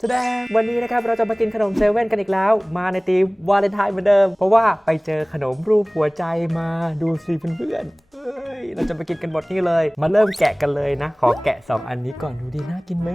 แสดงวันนี้นะครับเราจะมากินขนมเซเว่นกันอีกแล้ว มาในทีมวาเลนไทน์เหมือนเดิม เพราะว่าไปเจอขนมรูปหัวใจมาดูสิเพื่อนๆเฮ้ยเราจะมากินกันหมดนี่เลย มาเริ่มแกะกันเลยนะ ขอแกะ 2 อันนี้ก่อนดูดีน่ากินไหม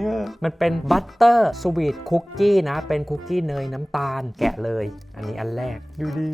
มันเป็นบัตเตอร์สวีทคุกกี้นะ เป็นคุกกี้เนยน้ำตาลแกะเลย อันนี้อันแรกดูดี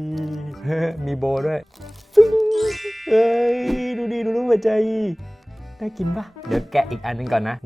มีโบด้วยเอ้ยดูดีดูรูปหัวใจน่ากินปะเดี๋ยวแกะอีกอันหนึงก่อนนะ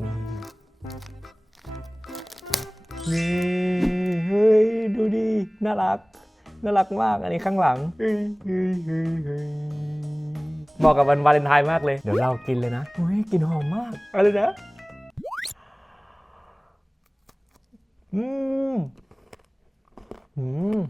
นี่เฮ้ยดูดิน่ารักน่ารักมากอันนี้ข้างหลังเหมาะกับวันวาเลนไทน์มากเลย เดี๋ยวเรากินเลยนะอุ้ยกลินหอมมากอะไรนะอืมอืม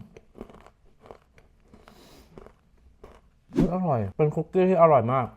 อร่อย เป็นคุกกี้ที่อร่อยมาก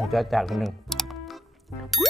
ผมจะแจกคนหนึ่ง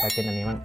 ใครกินอันนี้มั้ง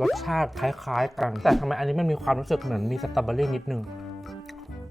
รสชาติคล้ายๆกัน แต่ทำไมอันนี้มันมีความรู้สึกเหมือนมีสตรอเบอรี่นิดนึง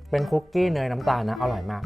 เป็นคุกกี้เนยน้ำตาลนะ อร่อยมาก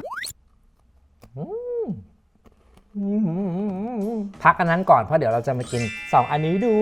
พักอันนั้นก่อนเพราะเดี๋ยวเราจะมากิน 2 อันนี้ด้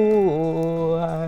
วย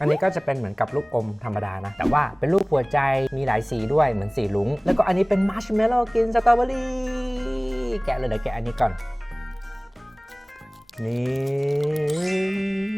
อันนี้ก็จะเป็นเหมือนกับลูกอมธรรมดานะ แต่ว่าเป็นรูปหัวใจมีหลายสีด้วยเหมือนสีลุง แล้วก็อันนี้เป็นมัชเมลโล่กินสตรอเบอรี่ แกะเลยเดี๋ยวแกะอันนี้ก่อน นี่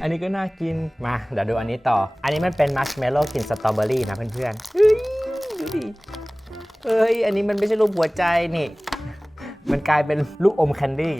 อันนี้ก็น่ากิน มา เดี๋ยวดูอันนี้ต่อ อันนี้มันเป็นมัชเมลโล่กลิ่นสตรอเบอรี่นะเพื่อนๆเฮ้ยดูดิ เฮ้ย อันนี้มันไม่ใช่รูปหัวใจนี่ มันกลายเป็นลูกอมแคนดี้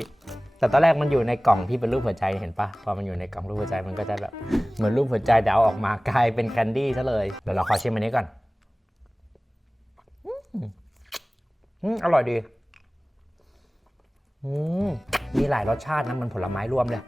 แต่ตอนแรกมันอยู่ในกล่องที่เป็นรูปหัวใจเห็นปะพอมันอยู่ในกล่องรูปหัวใจมันก็จะแบบเหมือนรูปหัวใจแต่เอาออกมากลายเป็นแคนดี้ซะเลย เดี๋ยวเราขอชิมอันนี้ก่อนอืมอืมอร่อยดี อืมมีหลายรสชาตินะมันผลไม้รวมเลย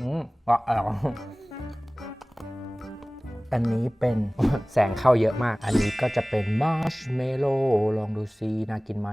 อืมอะอะอันนี้เป็นแสงเข้าเยอะมาก อันนี้ก็จะเป็นมาร์ชเมลโล่ลองดูซิน่ากินไหม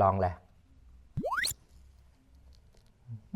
ลองเลย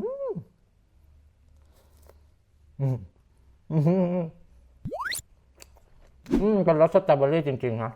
อืมอืมอืมอืมเป็นรสสตรอเบอรี่จริงๆนะ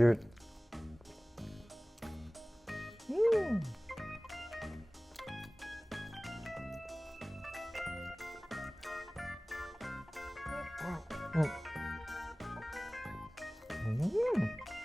ยืด อืม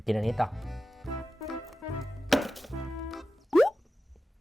กินอันนี้ต่อ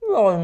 อร่อย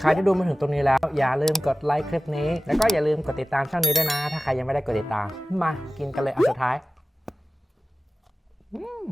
ใครที่ดูมาถึงตรงนี้แล้ว อย่าลืมกดไลค์คลิปนี้ แล้วก็อย่าลืมกดติดตามช่องนี้ด้วยนะ ถ้าใครยังไม่ได้กดติดตาม มากินกันเลยเอาสุดท้าย อืม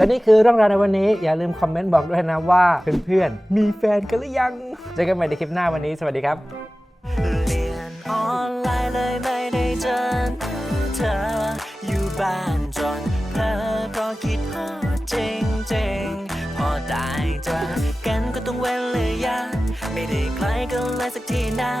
และนี่คือเรื่องราวในวันนี้อย่าลืมคอมเมนต์บอกด้วยนะว่าเพื่อนๆมีแฟนกันหรือยังเจอกันใหม่ในคลิปหน้าวันนี้สวัสดีครับเรียนออนไลน์เลยไม่ได้เจอเธออยู่บ้านจนเพลอเพราะคิดฮอดจริงจริงๆพอได้เจอกันก็ต้องเว้นเลยยะไม่ได้ใครกันเลยสักทีนะ